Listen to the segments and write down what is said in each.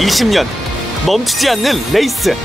20년 멈추지 않는 레이스.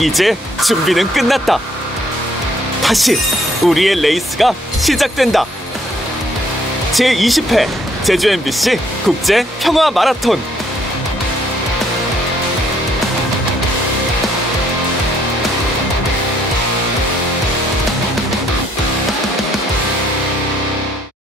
이제 준비는 끝났다. 다시 우리의 레이스가 시작된다. 제20회 제주 MBC 국제 평화 마라톤